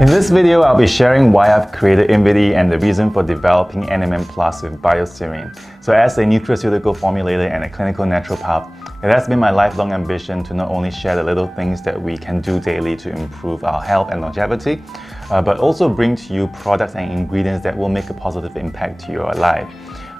In this video, I'll be sharing why I've created Invity and the reason for developing NMN Plus with BioSerine. So as a nutraceutical formulator and a clinical naturopath, it has been my lifelong ambition to not only share the little things that we can do daily to improve our health and longevity, uh, but also bring to you products and ingredients that will make a positive impact to your life.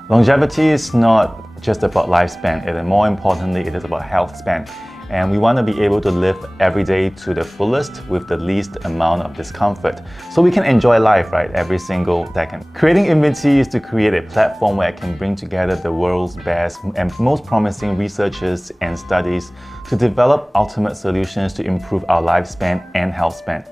Longevity is not just about lifespan, and more importantly, it is about health span and we want to be able to live every day to the fullest with the least amount of discomfort. So we can enjoy life right every single second. Creating Invity is to create a platform where i can bring together the world's best and most promising researchers and studies to develop ultimate solutions to improve our lifespan and health span.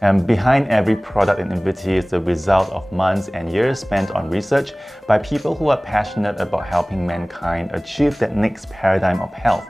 And behind every product in Invity is the result of months and years spent on research by people who are passionate about helping mankind achieve that next paradigm of health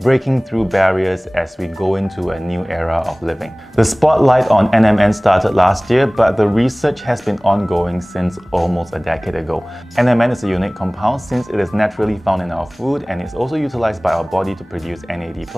breaking through barriers as we go into a new era of living. The spotlight on NMN started last year, but the research has been ongoing since almost a decade ago. NMN is a unique compound since it is naturally found in our food and is also utilized by our body to produce NAD+.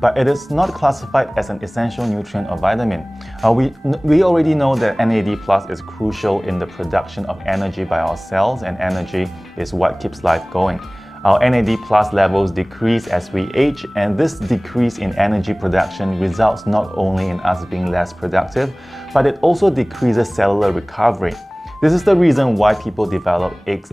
But it is not classified as an essential nutrient or vitamin. Uh, we, we already know that NAD+, is crucial in the production of energy by our cells and energy is what keeps life going. Our NAD plus levels decrease as we age and this decrease in energy production results not only in us being less productive, but it also decreases cellular recovery. This is the reason why people develop aches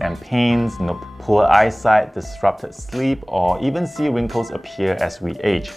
and pains, you know, poor eyesight, disrupted sleep, or even see wrinkles appear as we age.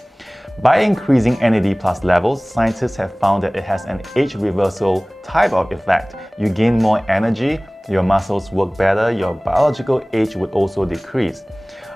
By increasing NAD plus levels, scientists have found that it has an age reversal type of effect. You gain more energy, your muscles work better, your biological age would also decrease.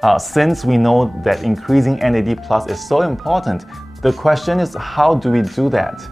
Uh, since we know that increasing NAD plus is so important, the question is how do we do that?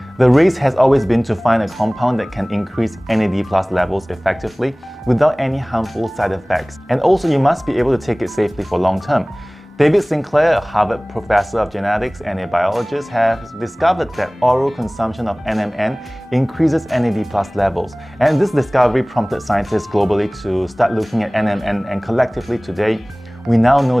The race has always been to find a compound that can increase NAD plus levels effectively without any harmful side effects. And also you must be able to take it safely for long term. David Sinclair, a Harvard professor of genetics and a biologist, has discovered that oral consumption of NMN increases NAD plus levels. And this discovery prompted scientists globally to start looking at NMN and collectively today, we now know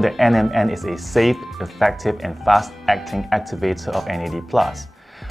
that NMN is a safe, effective, and fast-acting activator of NAD+.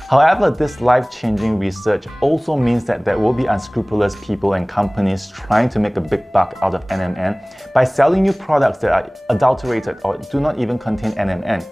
However, this life-changing research also means that there will be unscrupulous people and companies trying to make a big buck out of NMN by selling you products that are adulterated or do not even contain NMN.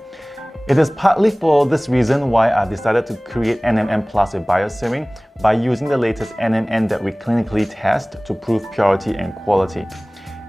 It is partly for this reason why I've decided to create NMN Plus with BioSerine by using the latest NMN that we clinically test to prove purity and quality.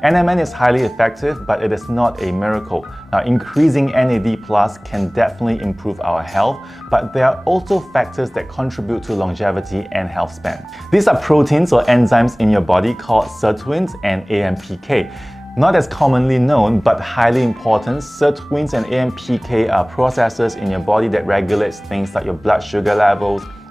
NMN is highly effective, but it is not a miracle. Now, increasing NAD plus can definitely improve our health, but there are also factors that contribute to longevity and health span. These are proteins or enzymes in your body called sirtuins and AMPK. Not as commonly known, but highly important, sirtuins and AMPK are processes in your body that regulates things like your blood sugar levels,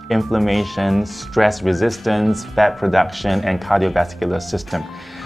inflammation, stress resistance, fat production, and cardiovascular system.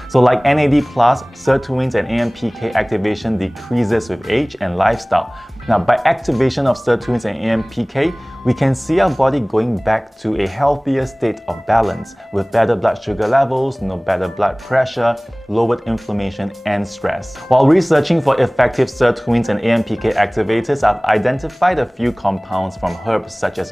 So like NAD+, sirtuins and AMPK activation decreases with age and lifestyle. Now by activation of sirtuins and AMPK, we can see our body going back to a healthier state of balance with better blood sugar levels, no better blood pressure, lowered inflammation and stress. While researching for effective sirtuins and AMPK activators, I've identified a few compounds from herbs such as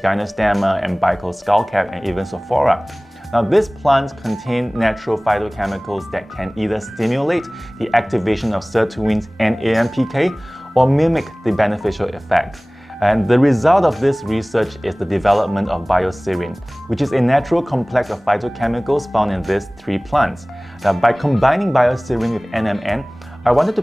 Gynostemma and Baikal skullcap and even Sophora. Now these plants contain natural phytochemicals that can either stimulate the activation of sirtuins and AMPK or mimic the beneficial effect. And the result of this research is the development of BioSerine, which is a natural complex of phytochemicals found in these three plants. Now, by combining BioSerine with NMN, I wanted to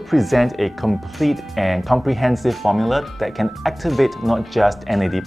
present a complete and comprehensive formula that can activate not just NAD+,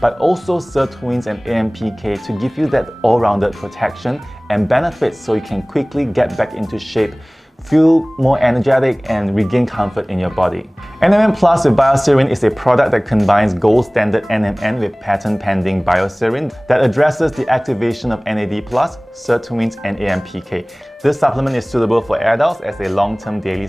but also sirtuins and AMPK to give you that all-rounded protection and benefits so you can quickly get back into shape feel more energetic and regain comfort in your body. NMN Plus with BioSerine is a product that combines gold standard NMN with patent pending BioSerine that addresses the activation of NAD+, sirtuins, and AMPK. This supplement is suitable for adults as a long-term daily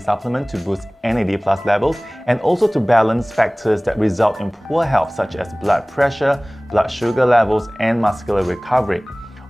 supplement to boost NAD+ levels and also to balance factors that result in poor health such as blood pressure, blood sugar levels, and muscular recovery.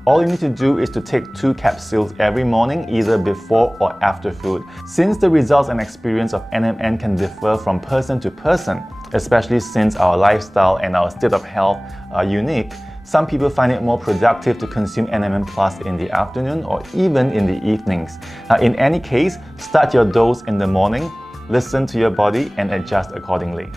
All you need to do is to take two capsules every morning, either before or after food. Since the results and experience of NMN can differ from person to person, especially since our lifestyle and our state of health are unique, Some people find it more productive to consume NMN Plus in the afternoon or even in the evenings. Now, in any case, start your dose in the morning, listen to your body, and adjust accordingly.